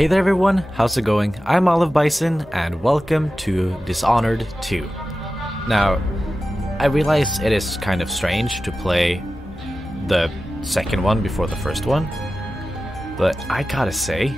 Hey there everyone, how's it going? I'm Olive Bison and welcome to Dishonored 2. Now, I realize it is kind of strange to play the second one before the first one, but I gotta say,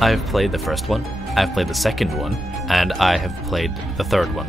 I've played the first one, I've played the second one, and I have played the third one.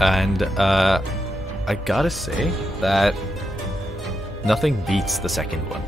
And uh, I gotta say that nothing beats the second one.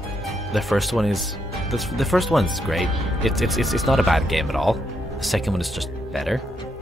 The first one is the, the first one's great. It's, it's it's it's not a bad game at all. The second one is just better,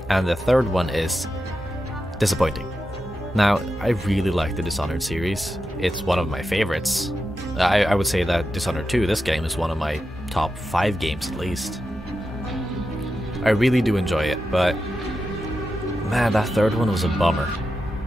and the third one is disappointing. Now, I really like the Dishonored series. It's one of my favorites. I, I would say that Dishonored 2, this game, is one of my top 5 games at least. I really do enjoy it, but man, that third one was a bummer.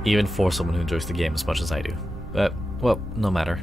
Even for someone who enjoys the game as much as I do. But, well, no matter.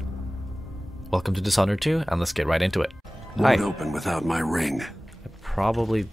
Welcome to Dishonored 2, and let's get right into it. Won't Hi. open without my ring. I Probably...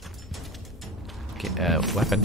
Okay, uh, weapon.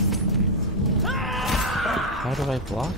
How do I block?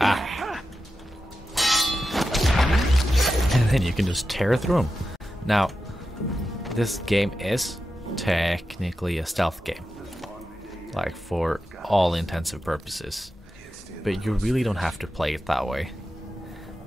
Ah. And then you can just tear through them. Now, this game is technically a stealth game. Like, for all intensive purposes. But you really don't have to play it that way.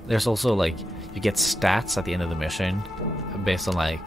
There's also, like, you get stats at the end of the mission based on, like,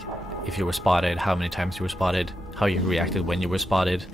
if you were spotted, how many times you were spotted, how you reacted when you were spotted.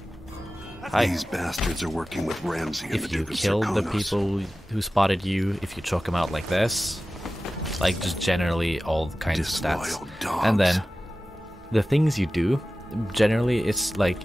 Hi. These bastards are working with Ramsey and the If you Duke of killed the people who spotted you, if you choke them out like this, like just generally all kinds of stats. Disloyal And then the things you do, generally it's like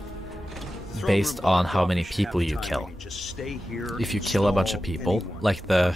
based on how many people you kill. If you kill a bunch of people, like the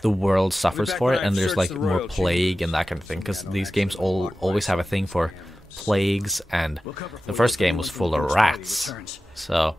the world suffers for it, and there's like more plague and that kind of thing. Because these games all always have a thing for plagues, and the first game was full of rats. So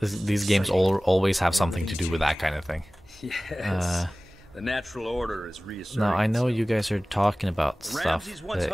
this, these games all always have something to do with that kind of thing. Yes. the natural order is reasserting. Now I know you guys are talking about stuff.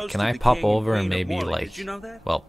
Can I pop over and maybe like, Did you know that? well,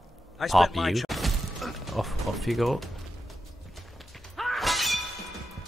pop you? Off, off you go.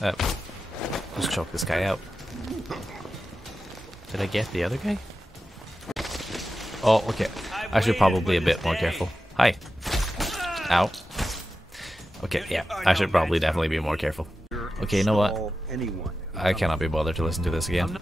Uh, just choke this guy out. Did I get the other guy? Oh, okay. I should probably a bit more careful. Hi. Ow. Okay, yeah. I should probably definitely be more careful. Okay, you know what? I cannot be bothered to listen to this again.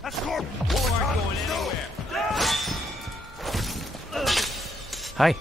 Hi.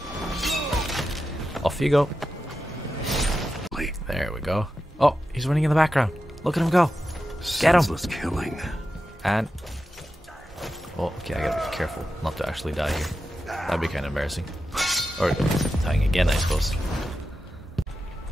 Off you go. There we go. Oh, he's running in the background. Look at him go. Get him. Killing. And... Oh, okay, I gotta be careful not to actually die here. That'd be kind of embarrassing. Or dying again, I suppose.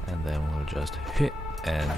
And then we'll just hit and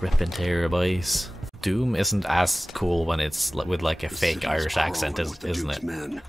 rip and tear boys. Doom isn't as cool when it's with like a The fake Irish accent, is, isn't it? Men.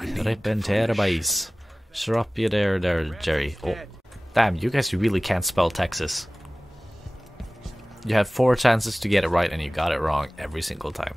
Rip to and tear finish boys. Sure up you there, there, Jerry. Oh, damn, you guys really can't spell Texas. You had four chances to get it right and you got it wrong every single time.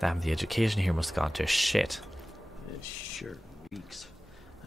Damn, the education here must have gone to shit. This shirt reeks.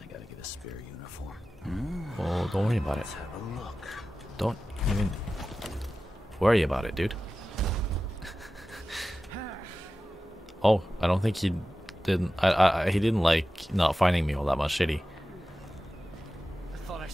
I gotta get a spare uniform. Oh, don't worry about it. Let's Have a look. Don't even worry about it, dude. oh, I don't think he didn't. I, I, he didn't like not finding me all that much, did he?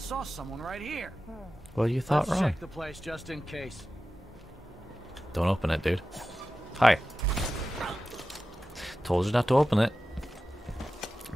I saw someone right here. Well, you thought Let's wrong. check the place just in case. Don't open it, dude. Hi. Told you not to open it.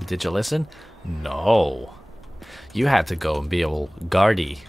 Did you listen? No. You had to go and be all guardy.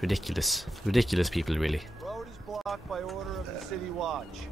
Ridiculous. Ridiculous people, really. Road is blocked by order of the City Watch.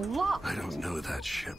I don't know that ship,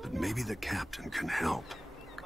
but maybe the captain can help.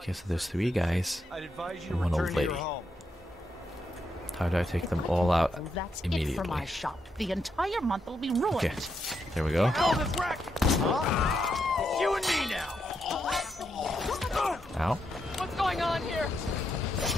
Okay, so there's three guys. I'd advise you And one old return to your lady. How do I take them all out that's it for immediately? my shop. The entire month will be ruined. Okay, there we go. Oh, this wreck! You and me now. Ow. What's going on here?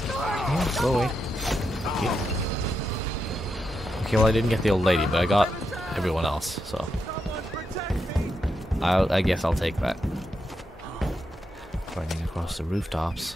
Oh, go away. Okay. okay, well I didn't get the old lady, but I got everyone else, so I'll, I guess I'll take that. Running across the rooftops.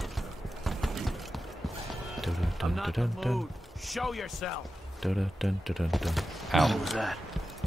Dun, dun, dun, dun, dun, Show yourself. dun, dun, dun, dun, dun. Ow. What was that?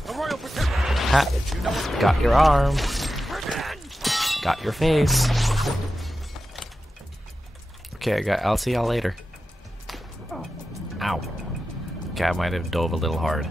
A royal protector. Ha! Got your arm. Got your face. Okay, I got. I'll see y'all later. Oh. Ow. Okay, I might have dove a little hard.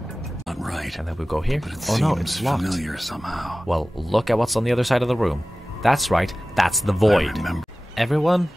Not right. And then we go here. But it Oh no, it's locked. familiar somehow. Well, look at what's on the other side of the room. That's right. That's the I void. Everyone,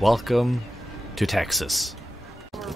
welcome to Texas.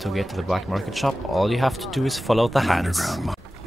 To get to the black market shop, all you have to do is follow the hands.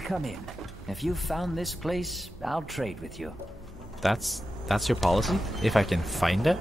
Come in. If you found this place, I'll trade with you. That's that's your policy. If I can find it.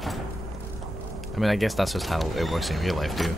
I mean, I guess that's just how it works in real life too.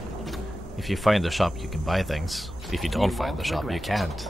If you find the shop, you can buy things. If you don't You find the shop, you regret can't.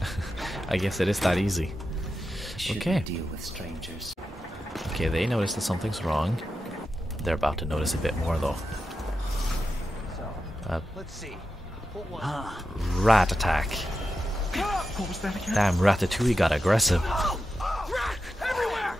I guess it is that easy. Shouldn't Okay. deal with strangers. Okay, they notice that something's wrong. They're about to notice a bit more though. Uh, Let's see. What was rat attack. Damn, Ratatouille got aggressive.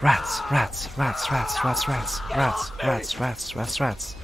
Rats, rats, rats, rats, rats, rats, rats, rats, rats, rats, rats.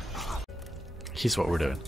Here's what we're doing.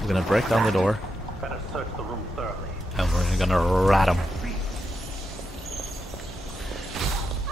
We're gonna break down the door. And we're gonna rat him.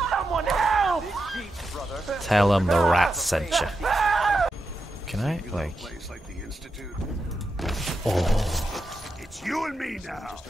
Someone help! Tell him the rat sent you. Can I, like... Place like the Institute. Oh... It's you and me now.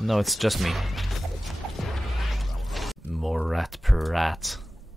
No, it's just me. More rat per rat.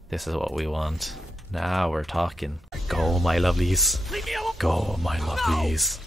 This is what we want. Now we're talking. Go, my lovelies. Go, my lovelies.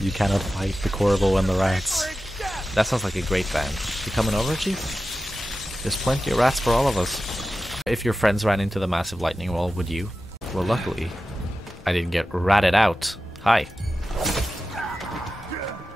You cannot fight the Corvo and the rats. That sounds like a great band. You coming over, Chief? There's plenty of rats for all of us. If your friends ran into the massive lightning wall, would you? Well, luckily, I didn't get ratted out. Hi.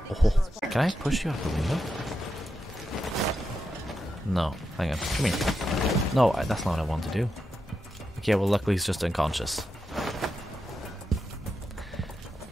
Oh, can I push you out the window? No, hang on. Come here. No, I- that's not what I want to do. Okay, well, luckily he's just unconscious.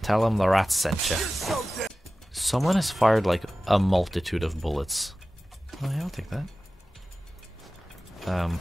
Tell him the rats sent you. Someone has fired like a multitude of bullets. Oh yeah, I'll take that. Um.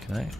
Can I?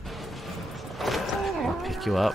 I'll pick you up.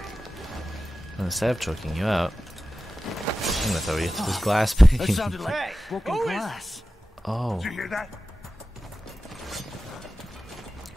And instead of choking you out, I'm gonna throw you into this glass pane. That sounded like broken glass. oh. Did You hear that?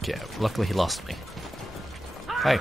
Okay, luckily he lost me. Hi.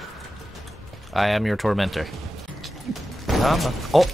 I am your tormentor. Um, oh!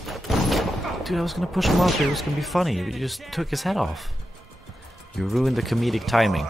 Dude, I was gonna push him off. It was gonna be funny. You just took his head off. You ruined the comedic timing.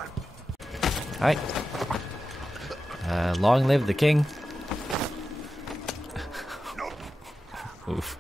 Hi. Uh, long live the king. Oof.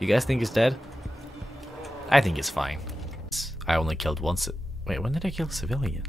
You guys think he's dead? I think he's fine. I only killed one ci- Wait, when did I kill a civilian?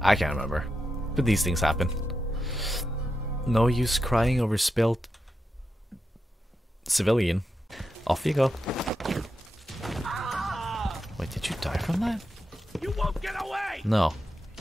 I can't remember. But these things happen. No use crying over spilt civilian. Off you go. Wait, did you die from that? You won't get away! No,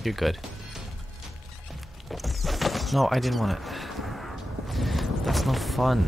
you're good. No, I didn't want it. That's no fun.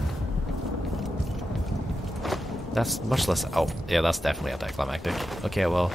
That's much less. Oh, yeah, that's definitely anticlimactic. Okay, well,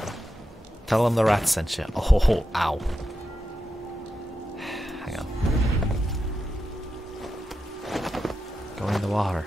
tell them the rat sent you. Oh, ow. Hang on. Go in the water.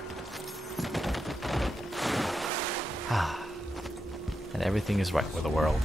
And everything is right with the world.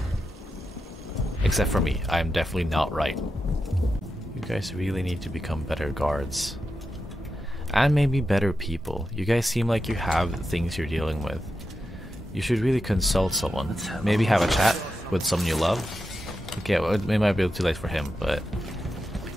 Except for me. I am definitely not right. You guys really need to become better guards. And maybe better people. You guys seem like you have things you're dealing with. You should really consult someone. Maybe have a chat with someone you love. Okay, well, it might be a little too late for him, but...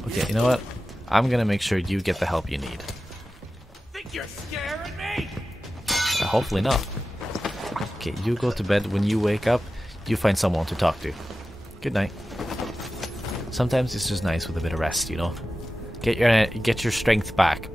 Okay, you know what? I'm gonna make sure you get the help you need. Think you're scaring me? Uh, hopefully not. Okay, you go to bed. When you wake up, you find someone to talk to. Good night. Sometimes it's just nice with a bit of rest, you know. Get your get your strength back.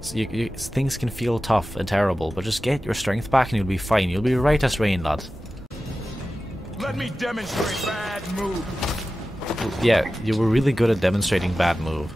So you, you, things can feel tough and terrible, but just get your strength back and you'll be fine. You'll be right as rain, lad. Let me demonstrate bad move. Yeah, you were really good at demonstrating bad move.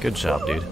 Good job, dude.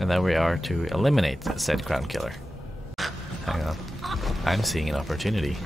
And then we are to eliminate said crown killer. Hang on. I'm seeing an opportunity.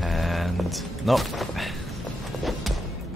And... Nope.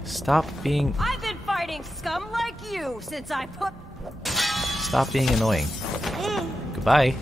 Stop being... I've been fighting scum like you since I put. Stop being annoying. Mm. Goodbye.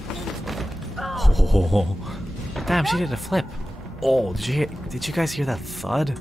Oh, Damn, she did a flip. Oh, did you hear, did you guys hear that thud?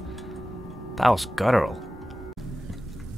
That was guttural.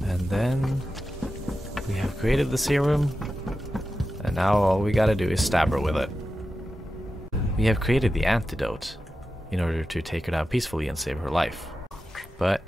And then we have created the serum, and now all we gotta do is stab her with it. We have created the antidote in order to take her down peacefully and save her life. But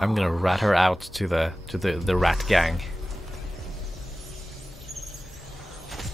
I'm gonna rat her out to the to the, the rat gang.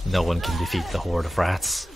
No one can defeat the horde of rats.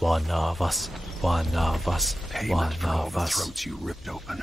One of us. One of us. Payment one of us. throats you ripped open.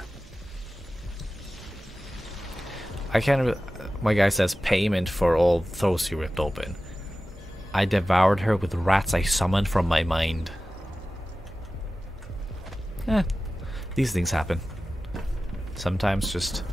I can't. My guy says payment for all throats you ripped open. I devoured her with rats I summoned from my mind. Eh, these things happen. Sometimes just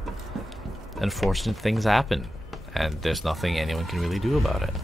unfortunate things happen, and there's nothing anyone can really do about it.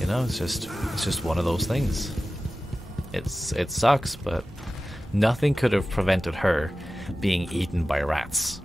You know, it's just it's just one of those things. It's it sucks, but nothing could have prevented her being eaten by rats.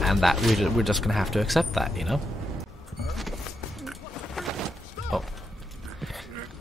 And that we're, we're just gonna have to accept that, you know?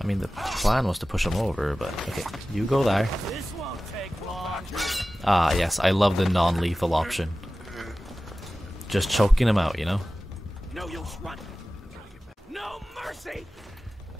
I mean, the plan was to push him over, but okay, you go there. This won't take long. Ah, yes, I love the non lethal option. Just choking him out, you know? No use run. No mercy.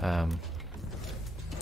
Um,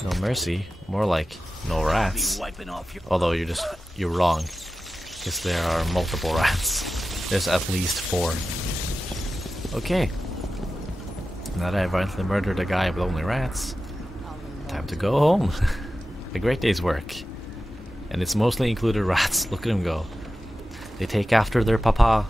no mercy, more like no rats. wiping off your. Although you're just, you're wrong. Because there are multiple rats. There's at least four. Okay. Now that I violently murdered a guy with only rats, time to go home. a great day's work. And it's mostly included rats. Look at them go. They take after their papa.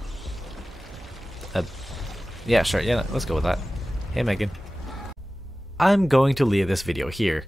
Uh, yeah, sure. Yeah, let's go with that. Hey, Meagan. I'm going to leave this video here.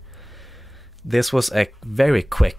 This was a very quick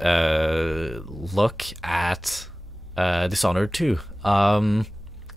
uh, look at uh, Dishonored 2. Um,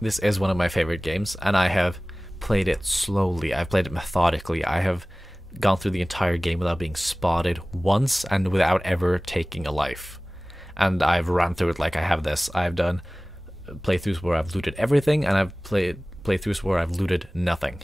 this is one of my favorite games, and I have played it slowly. I've played it methodically. I have gone through the entire game without being spotted once and without ever taking a life. And I've ran through it like I have this. I've done playthroughs where I've looted everything, and I've played playthroughs where I've looted nothing.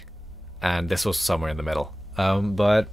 And this was somewhere in the middle. Um, but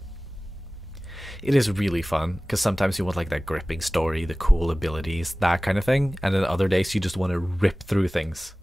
it is really fun because sometimes you want like that gripping story, the cool abilities, that kind of thing, and then other days you just want to rip through things.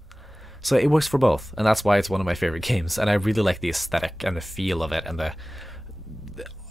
So it works for both, and that's why it's one of my favorite games. And I really like the aesthetic and the feel of it, and the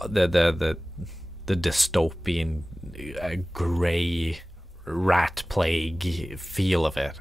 the the the, the dystopian, uh, gray rat plague feel of it.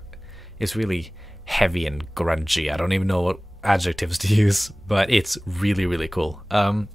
It's really heavy and grungy. I don't even know what adjectives to use, but it's really really cool. Um,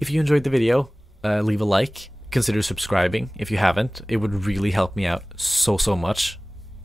if you enjoyed the video, uh, leave a like. Consider subscribing if you haven't. It would really help me out so, so much.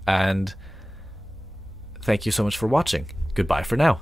And thank you so much for watching. Goodbye for now.